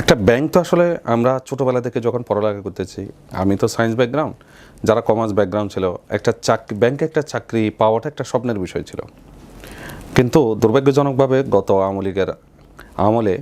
একটা ব্যাংক তো আসলে আমরা ছোটোবেলা থেকে যখন পড়ালেখা করতেছি, আমি তো সায়েন্স ব্যাকগ্রাউন্ড যারা কমার্স ব্যাকগ্রাউন্ড ছিল, একটা চাকরি ব্যাংকে একটা চাকরি পাওয়াটা একটা স্বপ্নের বিষয় ছিল। কিন্তু দুর্ভাগ্যজনকভাবে গত আওয়ামী লীগের আমলে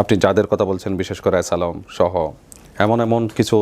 আপনি যাদের কথা বলছেন, বিশেষ করে অ্যাসালম সহ, এমন এমন কিছু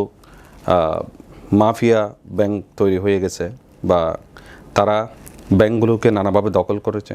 মাফিয়া ব্যাংক তৈরি হয়ে গেছে বা তারা ব্যাংকগুলোকে নানাভাবে দখল করেছে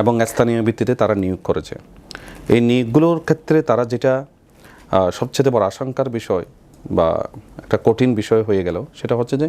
এবং স্থানীয় ভিত্তিতে তারা নিয়োগ করেছে। এই নিয়োগগুলোর ক্ষেত্রে তারা যেটা সবচেয়ে বড় আশঙ্কার বিষয় বা একটা কঠিন বিষয় হয়ে গেল, সেটা হচ্ছে যে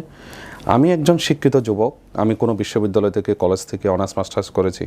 আমি একজন শিক্ষিত যুবক, আমি কোনো বিশ্ববিদ্যালয় থেকে, কলেজ থেকে অনার্স, মাস্টার্স করেছি।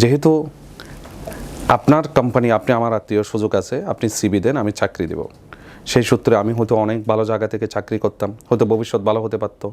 যেহেতু আপনার কোম্পানি, আপনি আমার আত্মীয় সুযোগ আছে, আপনি সিবি দেন, আমি চাকরি দেব। সেই সূত্রে আমি হয়তো অনেক ভালো জায়গা থেকে চাকরি করতাম, হয়তো ভবিষ্যৎ ভালো হতে পারতো।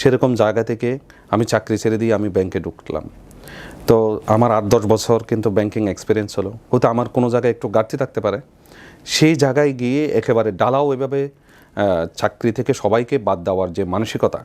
সেরকম জায়গা থেকে আমি চাকরি ছেড়ে দিয়ে আমি ব্যাংকে ঢুকলাম। তো আমার আট, দশ বছর কিন্তু ব্যাংকিং এক্সপিরিয়েন্স হলো। হয়তো আমার কোনো জায়গায় একটু ঘাটতি থাকতে পারে। সেই জায়গায় গিয়ে একেবারে ডালাও এভাবে চাকরি থেকে সবাইকে বাদ দেওয়ার যে মানসিকতা,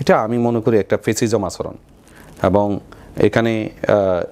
এটা আমি মনে করি একটা ফেসিজম আচরণ। এবং এখানে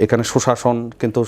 এখানে সুশাসন কিন্তু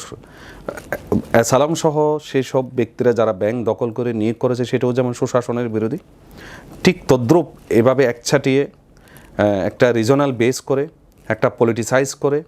সালাম সহ সেই সব ব্যক্তিরা যারা ব্যাংক দখল করে নিয়োগ করেছে, সেটাও যেমন সুশাসনের বিরোধী, ঠিক তদ্রূপ এভাবে একছাটিয়ে একটা রিজনাল বেস করে, একটা পলিটিসাইজ করে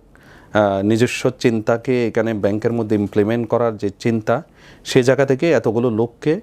নিজস্ব চিন্তাকে এখানে ব্যাংকের মধ্যে ইমপ্লিমেন্ট করার যে চিন্তা সে জায়গা থেকে এতগুলো লোককে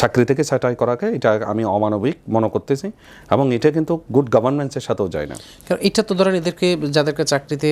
চাকরি থেকে ছাঁটাই করাকে এটা আমি অমানবিক মনে করতেছি এবং এটা কিন্তু গুড গভর্নমেন্টসের সাথেও যায় না। কারণ এটা তো ধরেন এদেরকে যাদেরকে চাকরিতে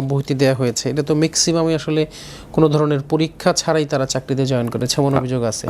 অব্যাহতি দেওয়া হয়েছে এটা তো ম্যাক্সিমামই আসলে কোনো ধরনের পরীক্ষা ছাড়াই তারা চাকরিতে জয়েন করেছে এমন অভিযোগ আছে।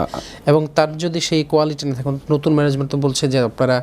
এবং তার যদি সেই কোয়ালিটি না থাকে নতুন ম্যানেজমেন্ট তো বলছে যে আপনারা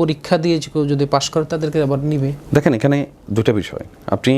পরীক্ষা দিয়ে যদি পাশ করে তাদেরকে আবার নিবে। দেখেন, এখানে দুটো বিষয়। আপনি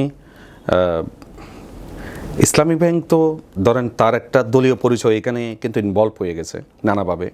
ইসলামী ব্যাংক তো ধরেন তার একটা দলীয় পরিচয় এখানে কিন্তু ইনভলভ হয়ে গেছে নানাভাবে।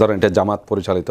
ধরেন এটা জামাত পরিচালিত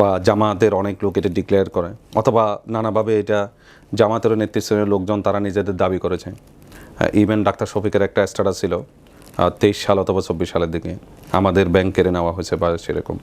বা জামাতের অনেক লোক এটা ডিক্লেয়ার করে, অথবা নানাভাবে এটা জামাতের নেতৃত্বের লোকজন তারা নিজেদের দাবি করেছে। ইভেন ডাক্তার শফিকের একটা স্ট্যাটাস ছিল তেইশ সাল অথবা চব্বিশ সালের দিকে। আমাদের ব্যাংক কেড়ে নেওয়া হয়েছে বা সেরকম।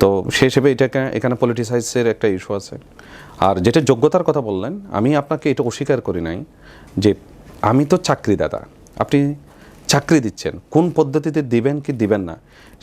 তো সে হিসেবে এটাকে এখানে পলিটিসাইজের একটা ইস্যু আছে। আর যেটা যোগ্যতার কথা বললেন, আমি আপনাকে এটা অস্বীকার করি নাই যে আমি তো চাকরিদাতা। আপনি চাকরি দিচ্ছেন, কোন পদ্ধতিতে দিবেন কি দিবেন না,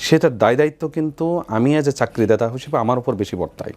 সেটার দায় দায়িত্ব কিন্তু আমি অ্যাজ এ চাকরিদাতা হিসেবে আমার উপর বেশি বর্তায়।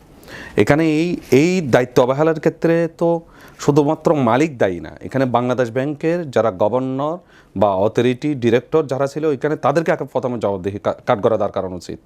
এখানে এই এই দায়িত্ব অবহেলার ক্ষেত্রে তো শুধুমাত্র মালিক দায়ী না, এখানে বাংলাদেশ ব্যাংকের যারা গভর্নর বা অথরিটি ডিরেক্টর যারা ছিল ওইখানে তাদেরকে প্রথমে জবাবদিহি কাঠগড়া দেওয়ার কারণ উচিত।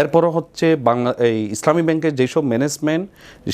এরপরও হচ্ছে বাংলা এই ইসলামী ব্যাংকের যেসব ম্যানেজমেন্ট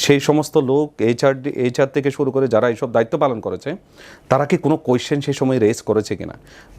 সেই সমস্ত লোক এইচআর এইচআর থেকে শুরু করে যারা এইসব দায়িত্ব পালন করেছে, তারা কি কোনো কোয়েশ্চেন সেই সময় রেজ করেছে কিনা?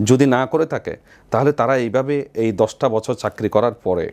যদি না করে থাকে, তাহলে তারা এইভাবে এই দশটা বছর চাকরি করার পরে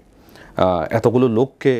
এতগুলো লোককে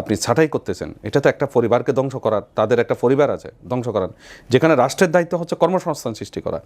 আপনি ছাঁটাই করতেছেন। এটা তো একটা পরিবারকে ধ্বংস করার, তাদের একটা পরিবার আছে, ধ্বংস করার। যেখানে রাষ্ট্রের দায়িত্ব হচ্ছে কর্মসংস্থান সৃষ্টি করা।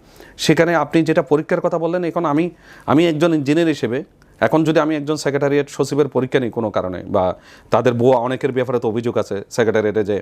সেখানে আপনি যেটা পরীক্ষার কথা বললেন, এখন আমি আমি একজন ইঞ্জিনিয়ার হিসেবে, এখন যদি আমি একজন সেক্রেটারিয়েট সচিবের পরীক্ষা নিই কোনো কারণে, বা তাদের বুয়া অনেকের ব্যাপারে তো অভিযোগ আছে সেক্রেটারিয়েটে যে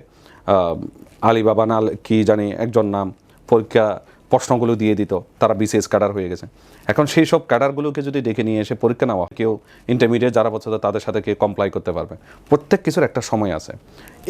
আলী বাবা নাল কি জানি একজন নাম, পরীক্ষা প্রশ্নগুলো দিয়ে দিত, তারা বিসিএস ক্যাডার হয়ে গেছে। এখন সেই সব ক্যাডারগুলোকে যদি ডেকে নিয়ে এসে পরীক্ষা নেওয়া কেউ ইন্টারমিডিয়েট যারা বছর তাদের সাথে কেউ কমপ্লাই করতে পারবে। প্রত্যেক কিছুর একটা সময় আছে।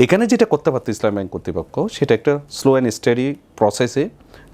এখানে যেটা করতে পারতো ইসলাম ব্যাংক কর্তৃপক্ষ, সেটা একটা স্লো অ্যান্ড স্টাডি প্রসেসে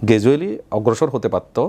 গ্রাজুয়ালি অগ্রসর হতে পারতো।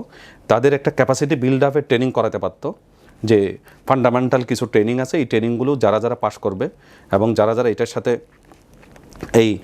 তাদের একটা ক্যাপাসিটি বিল্ড আপের ট্রেনিং করাতে পারতো যে ফান্ডামেন্টাল কিছু ট্রেনিং আছে, এই ট্রেনিংগুলো যারা যারা পাশ করবে এবং যারা যারা এটার সাথে এই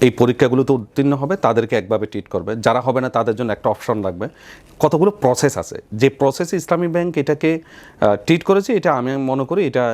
এই পরীক্ষাগুলোতে উত্তীর্ণ হবে, তাদেরকে একভাবে ট্রিট করবে। যারা হবে না, তাদের জন্য একটা অপশন রাখবে। কতগুলো প্রসেস আছে? যে প্রসেসে ইসলামী ব্যাংক এটাকে ট্রিট করেছে, এটা আমি মনে করি এটা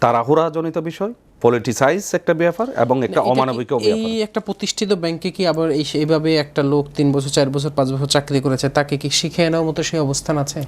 তাড়াহুড়াজনিত বিষয়। পলিটিসাইজ একটা ব্যাপার এবং একটা অমানবিক এই একটা প্রতিষ্ঠিত ব্যাংকে কি আবার এই এইভাবে একটা লোক তিন বছর চার বছর পাঁচ বছর চাকরি করেছে তাকে কি শিখে নেওয়ার মতো সেই অবস্থান আছে?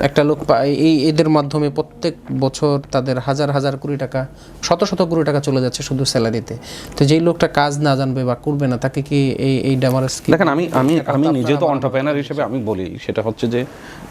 একটা লোক এই এদের মাধ্যমে প্রত্যেক বছর তাদের হাজার হাজার কোটি টাকা শত শত কোটি টাকা চলে যাচ্ছে শুধু স্যালারিতে। তো যেই লোকটা কাজ না জানবে বা করবে না তাকে কি এই এই ডামারের দেখেন আমি আমি আমি নিজে তো অন্টারপ্রেনার হিসেবে আমি বলি সেটা হচ্ছে যে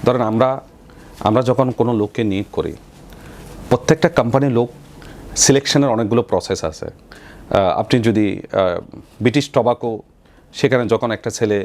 ধরেন আমরা আমরা যখন কোনো লোককে নিয়োগ করি প্রত্যেকটা কোম্পানির লোক সিলেকশনের অনেকগুলো প্রসেস আছে। আপনি যদি ব্রিটিশ টবাকো সেখানে যখন একটা ছেলে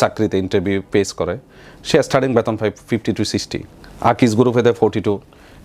চাকরিতে ইন্টারভিউ পেস করে সে স্টার্টিং বেতন ফাইভ ফিফটি টু সিক্সটি আকিস গ্রুপে দেয় ফোর্টি টু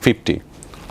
ফিফটি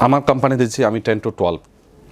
আমার কোম্পানি দিচ্ছি আমি ten to twelve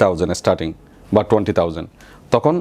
thousand starting বা টোয়েন্টি থাউজেন্ড তখন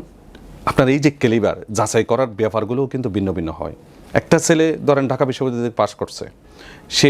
আপনার এই যে কেলিবার যাচাই করার ব্যাপারগুলোও কিন্তু ভিন্ন ভিন্ন হয়। একটা ছেলে ধরেন ঢাকা বিশ্ববিদ্যালয় পাশ করছে সে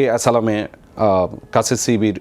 আহ, কাছে সিবির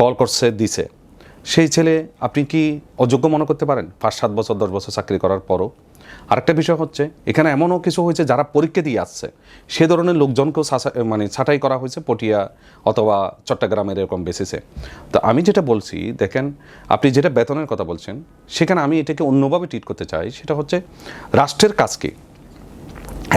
কল করছে দিছে। সেই ছেলে আপনি কি অযোগ্য মনে করতে পারেন? পাঁচ, সাত বছর, দশ বছর চাকরি করার পরও। আরেকটা বিষয় হচ্ছে, এখানে এমনও কিছু হয়েছে যারা পরীক্ষা দিয়ে আসছে। সে ধরনের লোকজনকেও মানে ছাঁটাই করা হয়েছে পটিয়া অথবা চট্টগ্রামের এরকম বেসিসে তো আমি যেটা বলছি, দেখেন, আপনি যেটা বেতনের কথা বলছেন, সেখানে আমি এটাকে অন্যভাবে ট্রিট করতে চাই, সেটা হচ্ছে রাষ্ট্রের কাজ কি?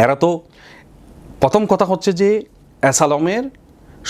এরা তো, প্রথম কথা হচ্ছে যে, অ্যাসালমের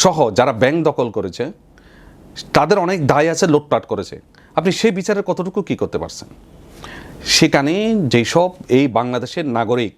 সহ যারা ব্যাংক দখল করেছে তাদের অনেক দায় আছে, লোটপাট করেছে। আপনি সেই বিচারের কতটুকু কি করতে পারছেন? সেখানে যেসব এই বাংলাদেশের নাগরিক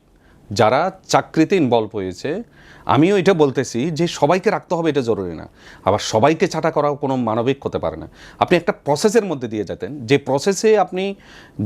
যারা চাকরিতে ইনভলভ হয়েছে, আমিও এটা বলতেছি যে সবাইকে রাখতে হবে এটা জরুরি না। আবার সবাইকে ছাটা করাও কোনো মানবিক হতে পারে না। আপনি একটা প্রসেসের মধ্যে দিয়ে যেতেন, যে প্রসেসে আপনি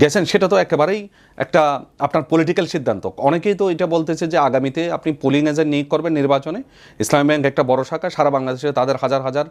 গেছেন, সেটা তো একেবারেই একটা আপনার পলিটিক্যাল সিদ্ধান্ত। অনেকেই তো এটা বলতেছে যে আগামীতে আপনি পোলিং এজেন্ট নিয়োগ করবেন নির্বাচনে, ইসলামী ব্যাংক একটা বড় শাখা, সারা বাংলাদেশে তাদের হাজার হাজার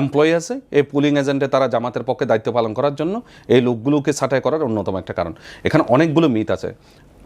এমপ্লয়ি আছে। এই পুলিং এজেন্টে তারা জামাতের পক্ষে দায়িত্ব পালন করার জন্য এই লোকগুলোকে ছাঁটাই করার অন্যতম একটা কারণ। এখানে অনেকগুলো মিথ আছে।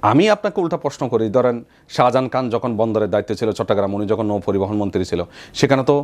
আমি আপনাকে উল্টা প্রশ্ন করি, ধরেন শাহজাহান খান যখন বন্দরের দায়িত্বে ছিল, চট্টগ্রাম, উনি যখন নৌ পরিবহন মন্ত্রী ছিল, সেখানে তো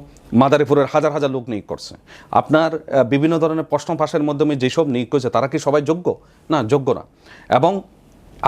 মাদারীপুরের হাজার হাজার লোক নিয়োগ করছে। আপনার বিভিন্ন ধরনের প্রশ্ন ফাঁসের মাধ্যমে যেসব নিয়োগ করছে, তারা কি সবাই যোগ্য? না যোগ্য না। এবং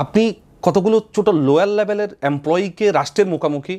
আপনি কতগুলো ছোট লোয়ার লেভেলের এমপ্লয়িকে রাষ্ট্রের মুখোমুখি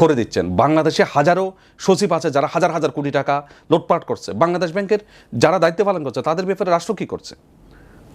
করে দিচ্ছেন? বাংলাদেশে হাজারো সচিব আছে যারা হাজার হাজার কোটি টাকা লুটপাট করছে। বাংলাদেশ ব্যাংকের যারা দায়িত্ব পালন করছে, তাদের ব্যাপারে রাষ্ট্র কী করছে?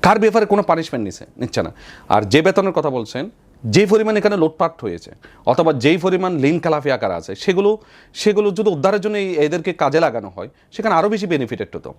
কার ব্যাপারে কোনো পানিশমেন্ট নিছে? নিচ্ছে না। আর যে বেতনের কথা বলছেন, যে পরিমাণ এখানে লোটপাট হয়েছে, অথবা যেই পরিমাণ লিন কালাফি আকার আছে, সেগুলো সেগুলো যদি উদ্ধারের জন্য এদেরকে কাজে লাগানো হয়, সেখানে আরও বেশি বেনিফিটেড হতো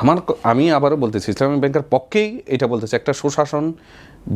আমার আমি আবারও বলতেছি, ইসলামী ব্যাংকের পক্ষেই এটা বলতেছি, একটা সুশাসন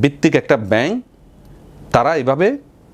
ভিত্তিক একটা ব্যাংক তারা এভাবে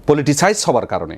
পলিটিসাইজ হওয়ার কারণে।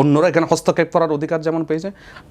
অন্যরা এখানে হস্তক্ষেপ করার অধিকার যেমন পেয়েছে।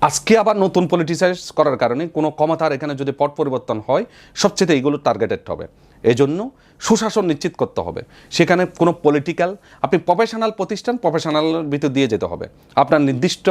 আজকে আবার নতুন পলিটিসাইজ করার কারণে কোনো ক্ষমতার এখানে যদি পট পরিবর্তন হয়, সবচেয়ে এইগুলো টার্গেটেড হবে। এই জন্য সুশাসন নিশ্চিত করতে হবে। সেখানে কোনো পলিটিক্যাল আপনি প্রফেশনাল প্রতিষ্ঠান প্রফেশনালের ভিতর দিয়ে যেতে হবে। আপনার নির্দিষ্ট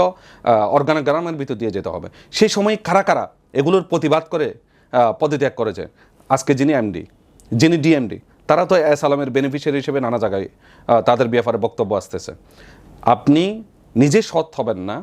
অর্গানোগ্রামের ভিতর দিয়ে যেতে হবে। সেই সময় কারা কারা এগুলোর প্রতিবাদ করে পদত্যাগ করেছে? আজকে যিনি এমডি যিনি ডিএমডি তারা তো এস আলমের বেনিফিশিয়ারি হিসেবে নানা জায়গায় তাদের ব্যাপারে বক্তব্য আসতেছে। আপনি নিজে সৎ হবেন না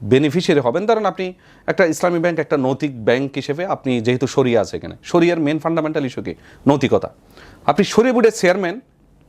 বেনিফিশিয়ারি হবেন। ধরেন আপনি একটা ইসলামী ব্যাংক, একটা নৈতিক ব্যাংক হিসেবে আপনি যেহেতু সরিয়া আছে এখানে, সরিয়ার মেন ফান্ডামেন্টাল ইস্যু কি? নৈতিকতা। আপনি সরিয়া বোর্ডের চেয়ারম্যান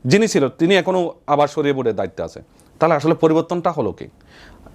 যিনি ছিল, তিনি এখনও আবার সরিয়া বোর্ডের দায়িত্বে আছে। তাহলে আসলে পরিবর্তনটা হলো কি?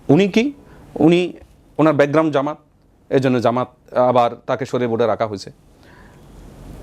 উনি কি? উনি ওনার ব্যাকগ্রাউন্ড জামাত এই জন্য জামাত আবার তাকে সরিয়ে বোর্ডে রাখা হয়েছে।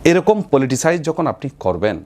এরকম পলিটিসাইজ যখন আপনি করবেন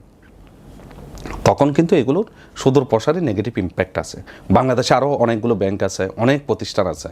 তখন কিন্তু এগুলোর সুদূর প্রসারে নেগেটিভ ইম্প্যাক্ট আছে। বাংলাদেশে আরও অনেকগুলো ব্যাংক আছে, অনেক প্রতিষ্ঠান আছে।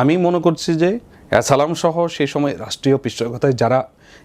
আমি মনে করছি যে অ্যাসালাম সহ সেই সময় রাষ্ট্রীয় পৃষ্ঠপোষকতায় যারা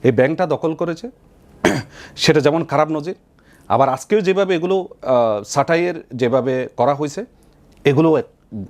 এই ব্যাংকটা দখল করেছে, সেটা যেমন খারাপ নজির, আবার আজকেও যেভাবে এগুলো সাটাইয়ের যেভাবে করা হয়েছে, এগুলো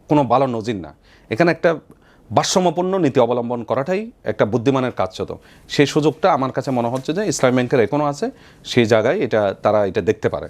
কোনো ভালো নজির না। এখানে একটা ভারসাম্যপূর্ণ নীতি অবলম্বন করাটাই একটা বুদ্ধিমানের কাজ হতো সেই সুযোগটা আমার কাছে মনে হচ্ছে যে ইসলাম ব্যাংকের এখনও আছে, সেই জায়গায় এটা, তারা এটা দেখতে পারে।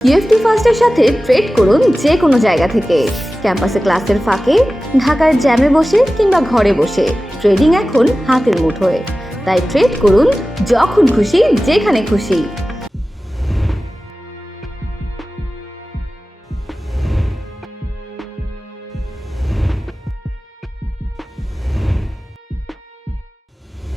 ইউএফটি ফার্স্টের সাথে ট্রেড করুন যে কোনো জায়গা থেকে। ক্যাম্পাসে ক্লাসের ফাঁকে, ঢাকার জ্যামে বসে কিংবা ঘরে বসে। ট্রেডিং এখন হাতের মুঠোয়। তাই ট্রেড করুন যখন খুশি, যেখানে খুশি।